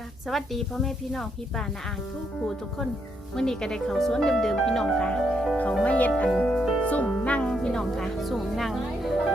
ครับสวัสดีพ่อแม่พี่น้องพี่ป่านาอาทุกผู้ทุกคนเมื่อนี้ก็ได้เขาสวนเดิมๆพี่น้องค่ะ เขามาเฮ็ดอันสุ่มนั่งพี่น้องค่ะ สุ่มนั่ง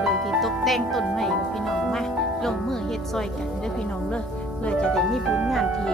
โดยที่ตกแต่งต้นไม้พี่น้องมาลงมือเฮ็ดซอยกันเด้อพี่น้องเด้อเพื่อจะได้มีผลงานที่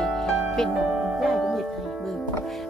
เป็นของคุณย่าที่เฮ็ดให้เบิ่ง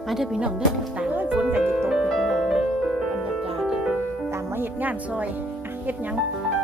มาเด้อพี่น้องเด้อตามฝนกันสิตกพี่น้องบรรยากาศตามมาเฮ็ดงานซอยเฮ็ดยัง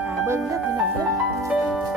อ่าเบิ่งเด้อพี่น้องเด้อ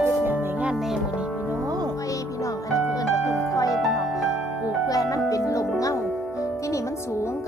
เฮ็ดยังในงานแน่มื้อนี้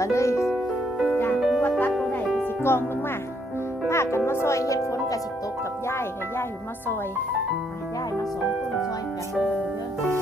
ก็เลยอยากว่าตัดบ่ได้ก็สิกองลงมาพากันมาซอยเฮ็ดฝนกับสิตกกับยายกับยายอยู่มาซอยมายายมาสองคนซอยกันเด้อเด้อ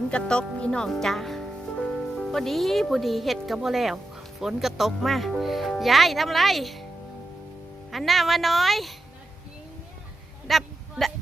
นก็ตกพี่น้องจ้าพอดีพอดีเฮ็ดก็บ่แล้ว ฝนก็ตกมายายทำไรหันหน้ามาน้อย ดับดับ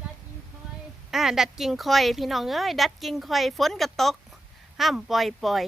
อ่าดัดกิ่งคอยพี่น้องเอ้ยดัดกิ่งคอยฝนก็ตก ห้ามปล่อยปล่อย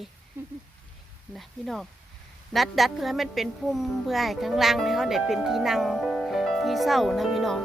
นะพี่น้องดัดดัดเพื่อให้มันเป็นพุ่มเพื่อให้ข้างล่างเนี่ยเขาได้เป็นที่นั่งที่เศร้านะพี่น้อง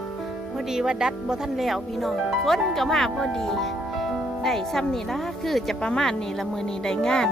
พอดีว่าดัดบ่ทันแล้วพี่น้องฝนก็มาพอดี ได้ซ้ำนี่ละคือจะประมาณนี้ละมือนี้ได้งาน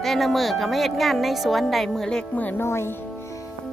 แต่ละมือก็ไม่เฮ็ดงานในสวนได้มือเล็กมือน้อย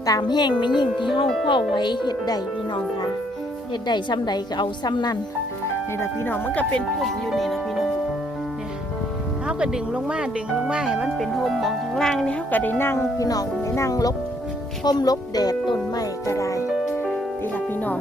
ตามแห้งไม่ยิ่งที่เฮาพ่อไว้เฮ็ดได้พี่น้องค่ะเฮ็ดได้ซ้ำใดก็เอาซ้ำนั่นนี่ละพี่น้องมันก็เป็นผมอยู่นี่ละพี่น้องเนี่ยเฮาก็ดึงลงมาดึงลงมาให้มันเป็นโฮมมองข้างล่างนี่เฮาก็ได้นั่งพี่น้องได้นั่งลบห่มลบแดดต้นไม้ก็ได้นี่ละพี่น้อง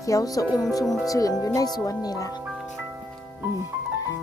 เขียวสะอุ่มชุ่มชื่นอยู่ในสวนนี่ละอืม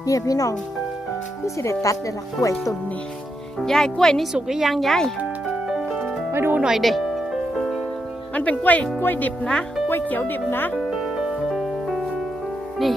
เนี่ยพี่น้องพี่สิได้ตัดเดี๋ยวละกล้วยต้นนี่ยายกล้วยนี่สุกหรือยังยายมาดูหน่อยเด็มันเป็นกล้วยกล้วยดิบนะ กล้วยเขียวดิบนะ นี่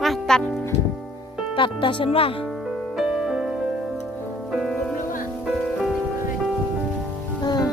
มาตัด ตัดแต่ฉันว่าเออ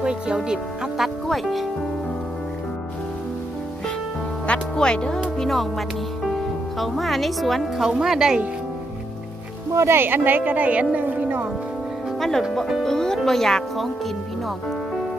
กล้วยเขียวดิบเอาตัดกล้วย ล้วยเด้อพี่น้องบัดนี้เขามาในสวนเขามาได้บ่ได้อันใดก็ได้อันหนึ่งพี่น้อง มันหลดบ่อืดบ่อยากของกินพี่น้อง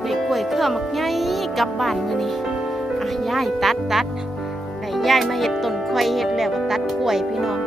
ได้กล้วยเครือมักใหญ่กลับบ้านมื้อนี้อะยายตัดตัดได้ยายมาเฮ็ดต้นข่อยเฮ็ดแล้วก็ตัดกล้วยพี่น้อง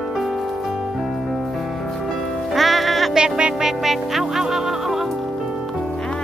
อ่าแบกแบกแบกแบกเอาเอาเอาเอาเอาเอาอ่า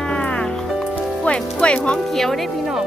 กล้วยกล้วยหอมเขียวได้พี่น้อง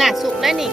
น่ะสุกแล้วนี่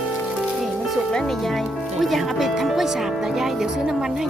นี่มันสุกแล้วนี่ยายอุ้ยอยากเอาไปทำกล้วยฉาบแต่ยายเดี๋ยวซื้อน้ำมันให้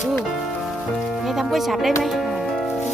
เออยายทำกล้วยฉาบได้ไหม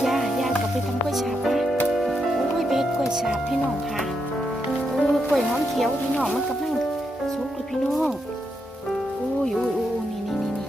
ยายยายกลับไปทำกล้วยฉาบนะโอ้ยเบสกล้วยฉาบพี่น้องค่ะเอออกล้วยหอมเขียวพี่น้องมันกำลังสุกเลยพี่น้องโอ้ยโอ้ยโอ้ยนี่นี่นี่นี่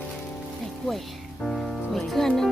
ได้กล้วยกล้วยเครือหนึง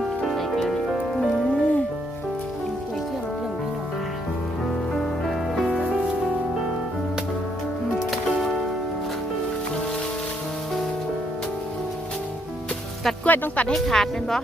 ตัดกล้วยต้องตัดให้ขาดเป็นบ่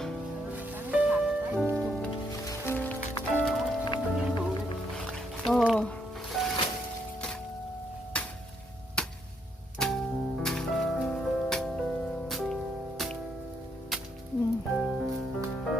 โอ้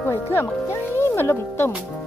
กล้วยเครือมันใหญ่มันเริ่มต่ำ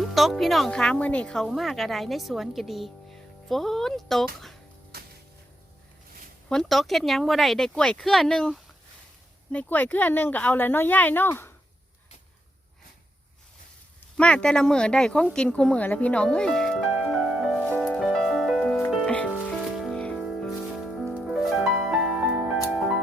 นตกพี่น้องคะเมื่อนี่เขามากระไดในสวนก็ดี ฝนตก ฝนตกเฮ็ดยังบ่ได้ได้กล้วยเครือหนึงในกล้วยเครือหนึงก็เอาละน้อยย่ายเนาะมาแต่ละมื้อได้ของกินคู่มื้อแล้วพี่น้องเอ้ย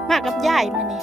มากับยายมานี่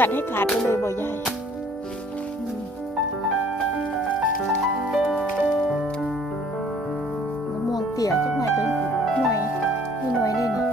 ตัดให้ขาดไปเลยบ่ยายมะม่วงเตี่ยจักหน่อยเป็หน่วยมีหน่วยนี่นี่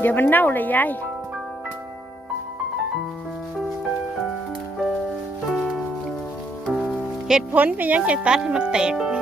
เดี๋ยวมันเน่าเลยยายเหตุผลเป็นยังจะตัดให้มันแตก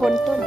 คนต้น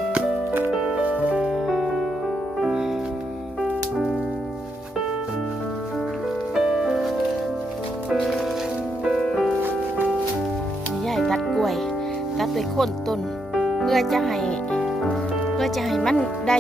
ยายตัดกล้วย ตัดด้วยโคนต้น เพื่อจะให้ เพื่อจะให้มันได้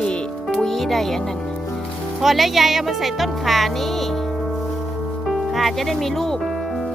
ปุ๋ยได้อันนั้น พอแล้วยายเอามาใส่ต้นขานี่ขาจะได้มีลูก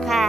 ขา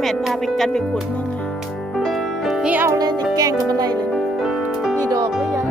แม่พาไปกันไปขุดมั่งคะนี่เอาเลยนี่แกล้งกับอะไรเลย นี่ดอกเลยยา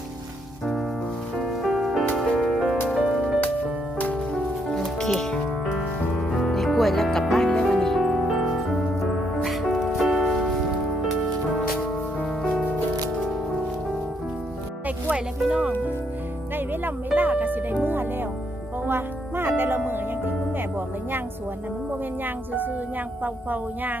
บ่แม่นยางซื่อๆยางเป่าๆยาง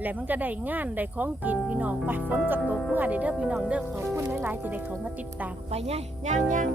แล้วมันก็ได้งานได้ของกินพี่น้องไปฝนก็ตกเมื่อเด้อเด้อพี่น้องเด้อขอบคุณหลายๆที่ได้เขามาติดตามไปย่ายย่างย่าง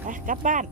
ไปกลับบ้าน